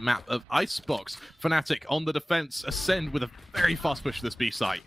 map of Icebox. Fnatic on the defense, Acend with a very fast push to this B site.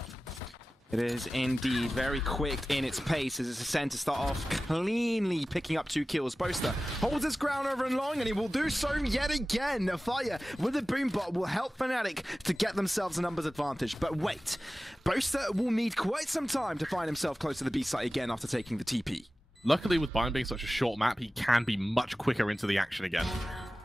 It is indeed very quick in its pace as it's Acend to start off cleanly picking up two kills. Boaster holds his ground over and long and he will do so yet again. A fire with the boombot will help Fnatic to get themselves a numbers advantage. But wait, Boaster will need quite some time to find himself close to the B site again after taking the TP. Luckily, with Bind being such a short map, he can be much quicker into the action again.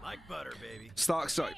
Like butter, baby. Stark so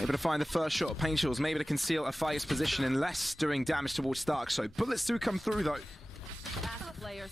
Able to find the first shot. Paintshaw's maybe to conceal a fire's position and less doing damage towards Stark. So bullets do come through though.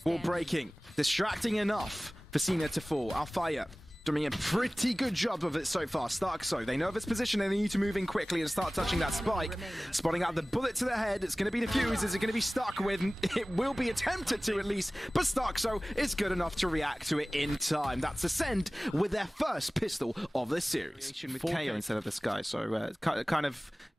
Wall breaking. Distracting enough for Cena to fall. Alfire doing a pretty good job of it so far. Starxo they know of its position and they need to move in quickly and start touching that spike. Spotting out the bullet to the head. It's going to be defused. Is it going to be stuck with? It will be attempted to at least. But Starxo is good enough to react to it in time. That's Acend with their first pistol of the series. With KO instead of this guy. So uh, kind of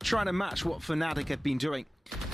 trying to match what Fnatic have been doing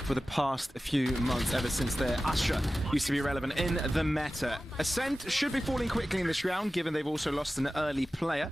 for the past few months, ever since their Astra used to be relevant in the meta. Acend should be falling quickly in this round, given they've also lost an early player.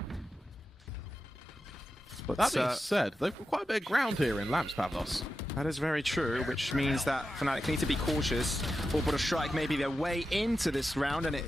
But that being uh, said, they've got quite a bit of ground here in Lamps Pavlos. That is very true, which means that Fnatic need to be cautious. Orbital Strike may be their way into this round, and it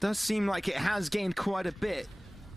does seem like it has gained quite a bit.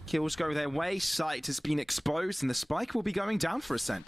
Kills go their way, Sight has been exposed, and the spike will be going down for Acend.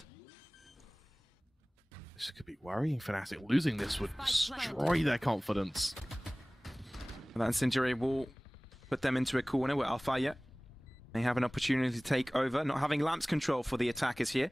This could be worrying Fnatic. Losing this would destroy their confidence. And that Incendiary will put them into a corner where Alfajer may have an opportunity to take over. Not having Lamps control for the attackers here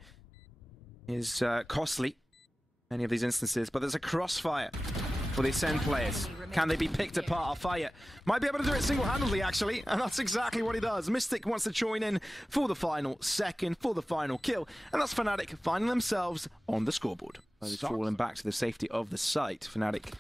is uh, costly. Many of these instances, but there's a crossfire for the Acend players. Can they be picked apart? Alfajer might be able to do it single-handedly, actually, and that's exactly what he does. Mistic wants to join in for the final second, for the final kill, and that's Fnatic finding themselves on the scoreboard. They've fallen back to the safety of the site. Fnatic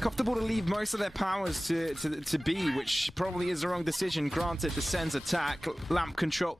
comfortable to leave most of their powers to, to, to B, which probably is the wrong decision. Granted, the Sen's attack, lamp control,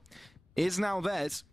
is now theirs.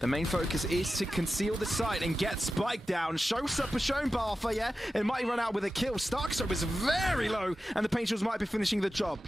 The main focus is to conceal the site and get Spike down. Shows up a shown bar for yeah, It might run out with a kill. Starkstone is very low, and the Painters might be finishing the job.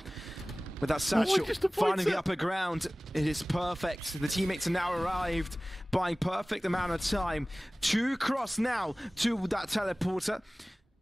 With that satchel, oh, finding the upper ground, it is perfect. The teammates are now arrived, buying perfect amount of time Two cross now to that teleporter.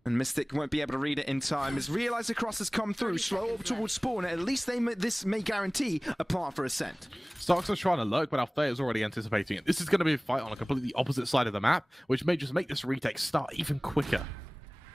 And Mistic won't be able to read it in time. As realize the cross has come through, slow up towards spawn. At least they may, this may guarantee a plant for ascent. Starks are trying to lurk, but Althea is already anticipating it. This is going to be a fight on a completely opposite side of the map, which may just make this retake start even quicker.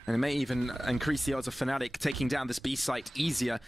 And it may even increase the odds of Fnatic taking down this B site easier.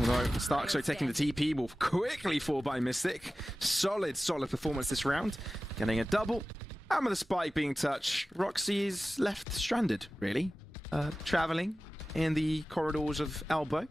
Although Starxo taking the TP will quickly fall by Mistic. Solid, solid performance this round. Getting a double. And with the spike being touched, Roxy is left stranded, really uh, traveling in the corridors of Elbow.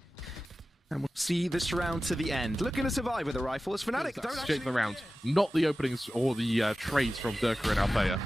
And we'll see this round to the end. Looking to survive with a rifle as Fnatic don't actually... the round, not the openings or the uh, trades from Derke and Althea.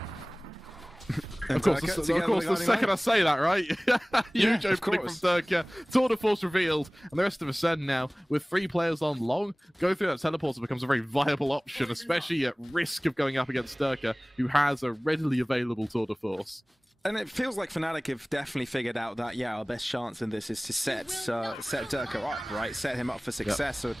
of course, the, of course the second I say that, right? Huge yeah, opening from Derke. Tour de Force revealed, and the rest of us Acend now, with three players on long, go through that teleporter becomes a very viable option, especially at risk of going up against Derke, who has a readily available Tour de Force. And it feels like Fnatic have definitely figured out that, yeah, our best chance in this is to set uh, set Derke up, right? Set him up for success. Yep. So,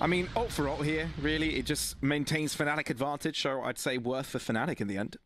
I mean, ult for ult here, really, it just maintains Fnatic advantage, so I'd say worth for Fnatic in the end.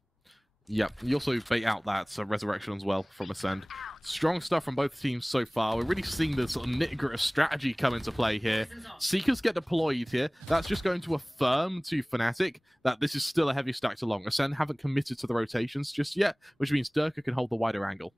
Yep, you also bait out that uh, Resurrection as well from Acend. Strong stuff from both teams so far. We're really seeing the sort of nitty-gritty strategy come into play here. Seekers get deployed here. That's just going to affirm to Fnatic that this is still a heavy stack to long. Acend haven't committed to the rotations just yet, which means Derke can hold the wider angle.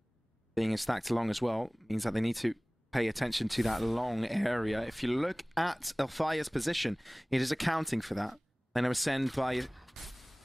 Being a stack to long as well means that they need to pay attention to that long area. If you look at Alfia's position, it is accounting for that. Know Acend by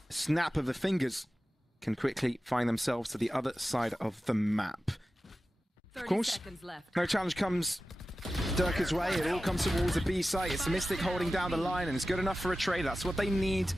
snap of the fingers can quickly find themselves to the other side of the map. Of course, no challenge comes Derke's way. It all comes towards the B site. It's Mistic holding down the line, and it's good enough for a trade. That's what they need,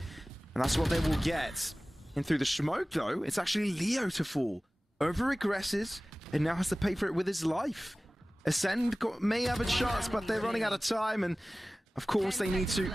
and that's what they will get. And through the smoke, though, it's actually Leo to fall. Over-agresses, and now has to pay for it with his life. Acend got, may have a chance, but they're running out of time, and of course they need to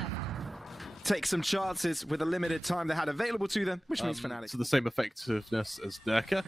take some chances with the limited time they had available to them, which means um, Fnatic. So the same effectiveness as Derke.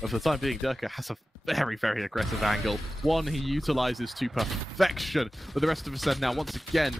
But for the time being, Derke has a very, very aggressive angle. One he utilizes to perfection, but the rest of us now, once again,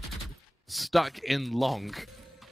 stuck in long.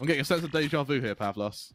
I'm getting a sense of deja vu here, Pavlos.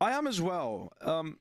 I am as well. Um,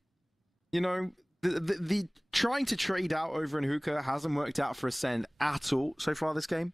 you know, the, the, the trying to trade out over in Hookah hasn't worked out for Acend at all so far this game.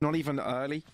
Not even early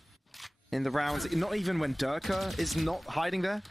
in the rounds. Not even when Derke is not hiding there.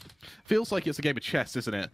Feels like it's a game of chess, isn't it?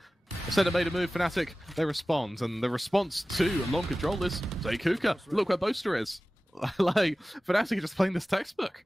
Acend made a move, Fnatic, they respond, and the response to long control is take Hookah. Look where Boaster is. like, Fnatic are just playing this textbook.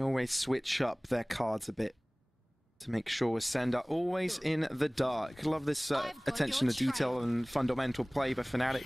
Always switch up their cards a bit to make sure Acend are always in the dark. Love this uh, attention to detail and fundamental play by Fnatic.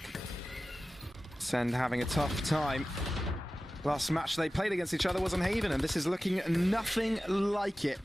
Acend having a tough time. Last match they played against each other was on Haven, and this is looking nothing like it.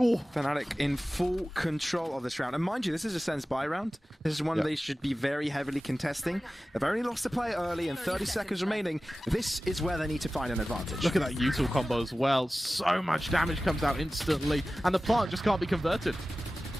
Oh. Fnatic in full control of this round. And mind you, this is a sense buy round. This is one yep. they should be very heavily contesting. They've only lost a player early and 30 seconds remaining. This is where they need to find an advantage. Look at that util combo as well. So much damage comes out instantly, and the plant just can't be converted.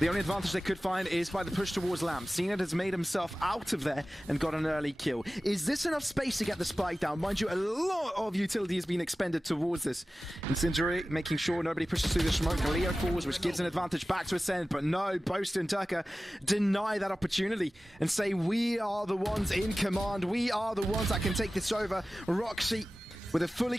The only advantage they could find is by the push towards Lamp. CNED has made himself out of there and got an early kill. Is this enough space to get the spike down? Mind you, a lot of utility has been expended towards this. Incendiary making sure nobody pushes through the smoke. Leo falls, which gives an advantage back to Acend, but no, Boast and Tucker deny that opportunity and say, we are the ones in command. We are the ones that can take this over. Roxy with a fully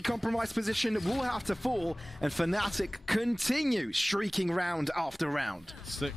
compromised position will have to fall, and Fnatic continue streaking round after round. Six.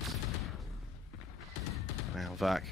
Now Vac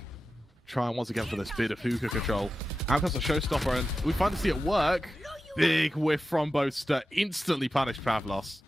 trying once again for this bit of hookah control. Out comes the showstopper, and we finally see it work. Big whiff from Boaster, instantly punished Pavlos.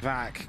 Vac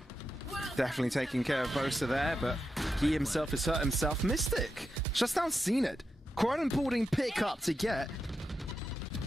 definitely taking care of Boaster there, but he himself has hurt himself. Mistic just now seen it. Quite an important pick up to get.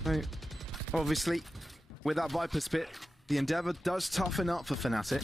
Right. Obviously, with that Viper's Pit, the Endeavor does toughen up for Fnatic.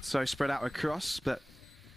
So spread out across, but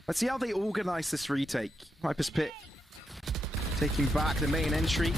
let's see how they organize this retake. Viper's Pit taking back the main entry.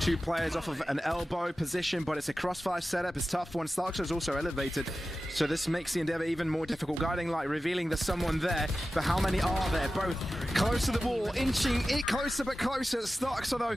Two players off of an elbow position, but it's a crossfire setup. It's tough one. Starkster is also elevated, so this makes the Endeavor even more difficult. Guiding Light revealing there's someone there, but how many are there? Both close to the wall, inching it closer but closer. Starkster, though,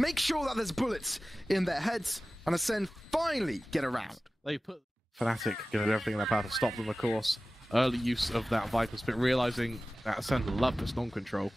make sure that there's bullets in their heads and Acend finally get around. They put Fnatic going to do everything in their power to stop them, of course. Early use of that Viper's Pit, realizing that Acend love this non-control.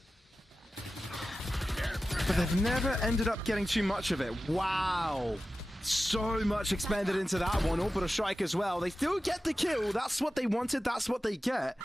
But they've never ended up getting too much of it. Wow. So much expended into that one. Orbital Strike as well. They still get the kill. That's what they wanted. That's what they get.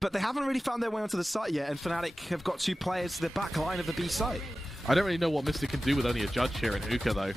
But they haven't really found their way onto the site yet, and Fnatic have got two players to the back line of the B site. I don't really know what Mistic can do with only a judge here in Hookah, though.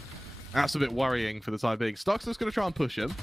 That's a bit worrying for the time being. Stuxner's going to try and push him.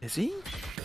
Is he?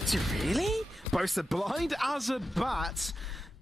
Is he really? Boaster blind as a bat.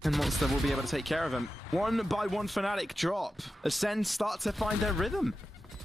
And Monster will be able to take care of him. One by one Fnatic drop. Acend start to find their rhythm.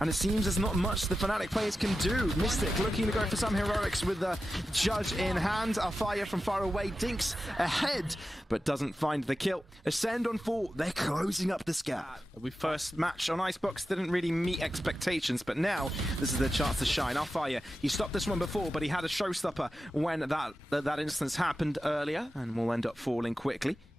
And it seems there's not much the Fnatic players can do. Mistic looking to go for some heroics with the Judge in hand. Alfajer from far away dinks ahead, but doesn't find the kill. Acend on full. They're closing up this gap. We first match on Icebox didn't really meet expectations, but now this is the chance to shine. Alfajer, he stopped this one before, but he had a showstopper when that, that instance happened earlier, and will end up falling quickly.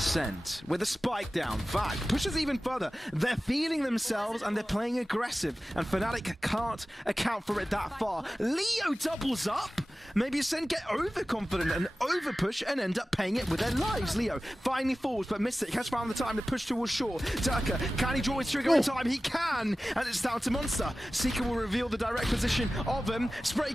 Sent with a spike down. Vac pushes even further. They're feeling themselves and they're playing aggressive. And Fnatic can't account for it that far. Leo doubles up. Maybe Acend get overconfident and overpush and end up paying it with their lives. Leo finally falls, but Mistic has found the time to push towards shore. Derke, can he draw his trigger in oh. time? He can! And it's down to Monster. Seeker will reveal the direct position of him. Spray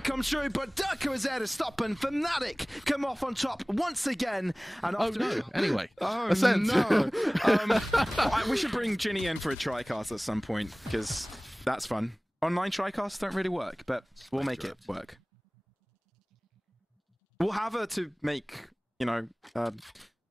comes through, but Derke is there to stop and Fnatic come off on top once again. And oh no, anyway. Ah, Oh, no. um, I, we should bring Ginny in for a tricast at some point, because that's fun. Online tricasts don't really work, but we'll make it work. We'll have her to make, you know, uh,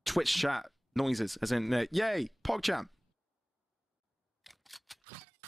Twitch chat noises, as in, uh, yay, PogChamp.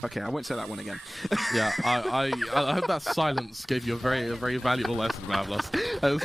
Okay, I won't say that one again. yeah, I, I, I hope that silence gave you a very, a very valuable lesson, Mavlos. As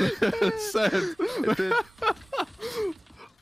said,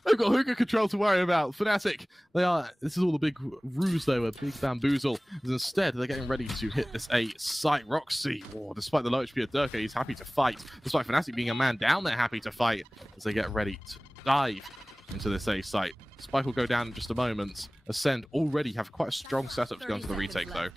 They've got hookah control to worry about. Fnatic, they are. This is all a big ruse, though, a big bamboozle. Instead, they're getting ready to hit this A site. Roxy, oh, despite the low HP of Derke, he's happy to fight. Despite Fnatic being a man down, they're happy to fight as they get ready to dive into this A site. Spike will go down in just a moment. Acend already have quite a strong setup to go into the retake, though.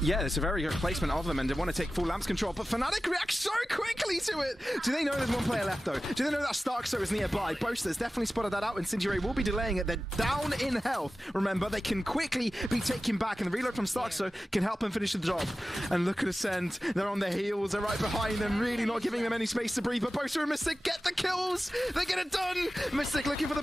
Yeah, it's a very good placement of them, and they want to take full lamps control, but Fnatic reacts so quickly to it! Do they know there's one player left, though? Do they know that Starxo is nearby? Boaster's definitely spotted that out, and Incendiary will be delaying it. They're down in health. Remember, they can quickly be taken back, and the reload from Starxo can help them finish the job. And look at Acend. They're on their heels. They're right behind them, really not giving them any space to breathe, but Boaster and Mistic get the kills! They get it done! Mistic looking for the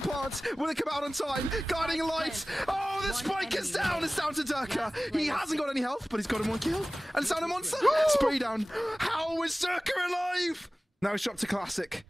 plant. Will it come out on time? Guiding light! Oh, the spike is down! It's down to Derke. He hasn't got any health, but he's got him one kill. And it's down a monster. Spray down. How is Derke alive? Now he's dropped to classic.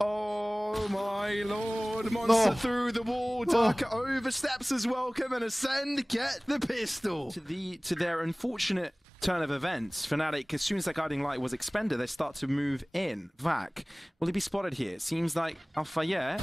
Oh my lord, monster oh. through the wall, Derke oh. oversteps as welcome and Acend get the pistol. To the to their unfortunate turn of events, Fnatic, as soon as that guiding light was expended, they start to move in. Vac, will he be spotted here? It seems like Alphayet.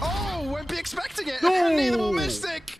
Oh, won't be expecting it. No. Neither will Mistic.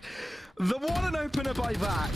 The one and opener by Vac.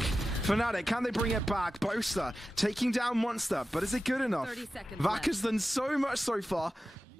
Fnatic, can they bring it back? Boaster taking down Monster, but is it good enough? Vac has done so much so far.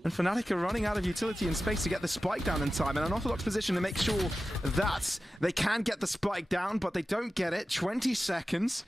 And Fnatic are running out of utility and space to get the spike down in time. And an orthodox position to make sure that they can get the spike down, but they don't get it. 20 seconds.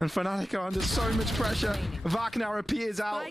And Fnatic are under so much pressure. Wagner appears out.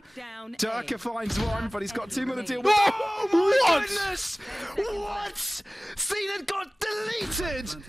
Derke finds one, but he's got two more to deal with. Oh, my what? goodness! What? Zenith got deleted!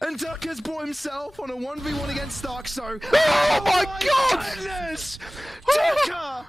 And Derke's brought himself on a 1v1 against Starxo. so. oh my, my god! Goodness! Derke!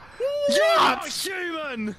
You're human!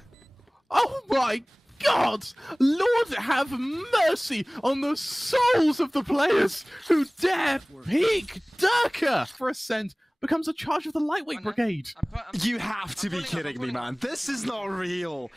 Oh my God! Lord have mercy on the souls of the players who dare pick Durka for a cent becomes a charge of the Lightweight Brigade. You have to be kidding me, man. This is not real.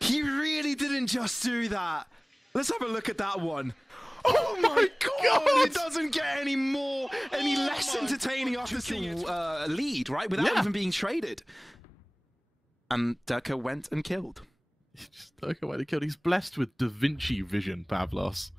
He really didn't just do that. Let's have a look at that one. Oh, oh my god! God! It doesn't get any more, any oh less entertaining after seeing uh, lead, right? Without yeah. even being traded. And Derke went and killed. Just Derke went and killed. He's blessed with Da Vinci vision, Pavlos.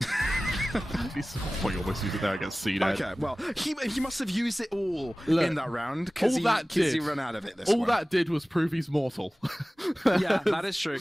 He's, oh, you almost used it there against C Okay, well, he, he must have used it all Look, in that round because he, that did, he ran out of it. all one. that did was prove he's mortal. yeah, that is true.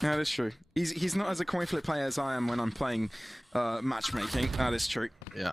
That is true. He's he's not as a coin flip player as I am when I'm playing uh, matchmaking. That is true. Yeah.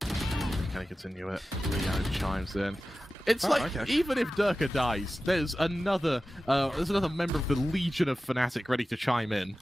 Can I continue it? Leo chimes in. It's oh, like okay. even if Derke dies, there's another uh, there's another member of the Legion of Fnatic ready to chime in.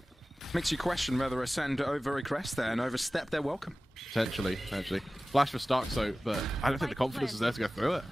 Makes you question whether Acend over aggress there and overstep their welcome. Potentially, potentially. Flash for Starxo, but I don't think the confidence is there to go through it.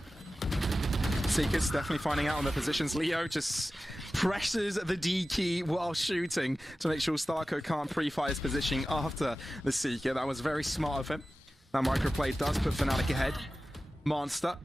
Seekers definitely finding out on their positions. Leo just presses the D key while shooting to make sure Starko can't pre-fire his positioning after the Seeker. That was very smart of him. That microplay does put Fnatic ahead. Monster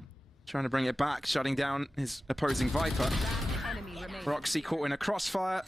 trying to bring it back, shutting down his opposing Viper. Roxy caught in a crossfire.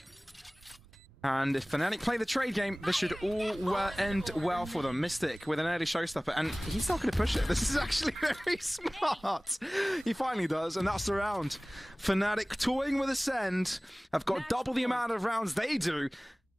And if Fnatic play the trade game, this should all end well for them. Mistic with an early showstopper, and he's not going to push it. This is actually very smart. He finally does, and that's the round. Fnatic toying with a Acend have got double the amount of rounds they do,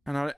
and are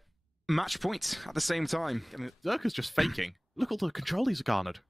match points at the same time. I mean, Zerka's just faking. Look at all the control he's garnered.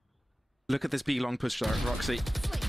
Look at this B long push, though, Roxy.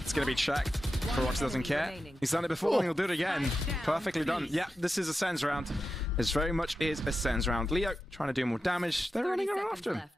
It's going to be checked. Roxy doesn't care. He's done it before, and he'll do it again. Perfectly done. Yeah, this is Acend's round. This very much is Acend's round. Leo trying to do more damage. They're running after him.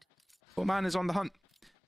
Poor man is on the hunt.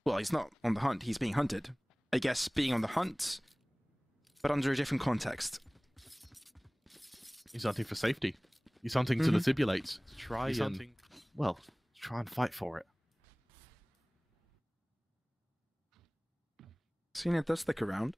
Well, he's not on the hunt. He's being hunted. I guess being on the hunt, but under a different context. He's hunting for safety. He's hunting mm -hmm. to the Sibulates. Try He's and, hunting. well, try and fight for it. Zenith does stick around.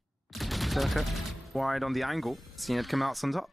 Circa wide on the angle. Zenith come out on top.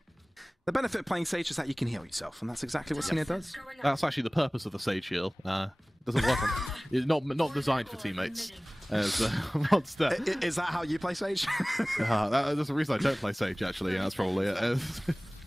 The benefit of playing Sage is that you can heal yourself, and that's exactly what Zenith does. That's actually the purpose of the Sage heal. Uh, doesn't work on. it's not not designed for teammates. As a monster. Is that how you play Sage? uh, that, that's the reason I don't play Sage. Actually, yeah, that's probably it.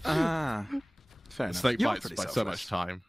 ah, fair enough. Snake bites by so much time.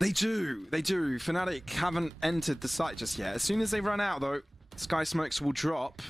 They do, they do. Fnatic haven't entered the site just yet. As soon as they run out, though, Sky Smokes will drop.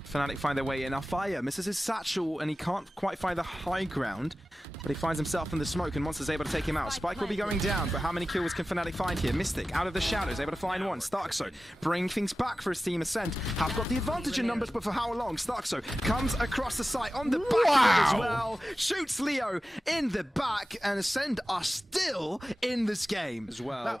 Fnatic find their way in. Alfajer misses his satchel and he can't quite find the high ground, but he finds himself in the smoke and Monster's able to take him out. Spike will be going down, but how many kills can Fnatic find here? Mistic out of the shadows, able to find one. Starxo bring things back for his team. Acend have got the advantage in numbers, but for how long? Starxo comes across the site on the back wow. as well, shoots Leo in the back, and Acend are still in this game as well. Now,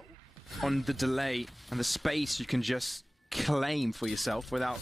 on the delay and the space you can just claim for yourself without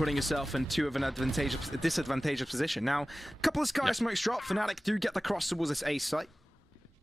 putting yourself in too of an advantageous, disadvantageous position. Now, a couple of Sky yep. Smokes drop. Fnatic do get the cross towards this A site.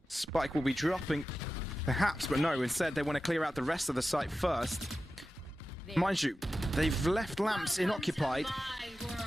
Spike will be dropping, perhaps, but no. Instead, they want to clear out the rest of the site first. Mind you, they've left lamps inoccupied,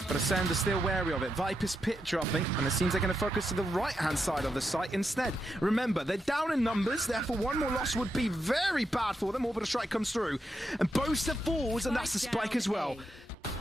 but Acend is still wary of it. Viper's pit dropping, and it seems they're going to focus to the right-hand side of the site instead. Remember, they're down in numbers, therefore one more loss would be very bad for them. Orbital Strike comes through, and Boaster falls, and that's the spike as well.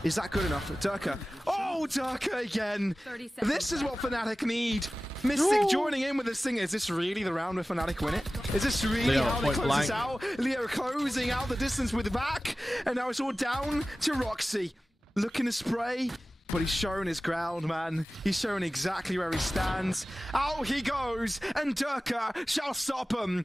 Is that good enough? Derke. Oh, Derke again. This is what Fnatic need. Mistic Ooh. joining in with this thing. Is this really the round where Fnatic win it? Is this really Leo, how they close blank. this out? Leo closing out the distance with the back. And now it's all down to Roxy. Looking to spray. But he's showing his ground, man. He's showing exactly where he stands. Out he goes, and Derke shall stop him.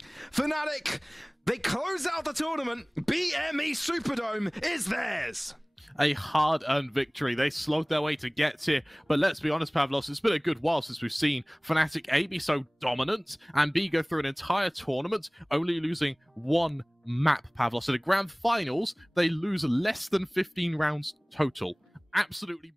Fnatic, they close out the tournament. BME Superdome is theirs a hard-earned victory. They slowed their way to get here, but let's be honest, Pavlos, it's been a good while since we've seen Fnatic A be so dominant and B go through an entire tournament only losing one map, Pavlos. In the grand finals, they lose less than 15 rounds total. Absolutely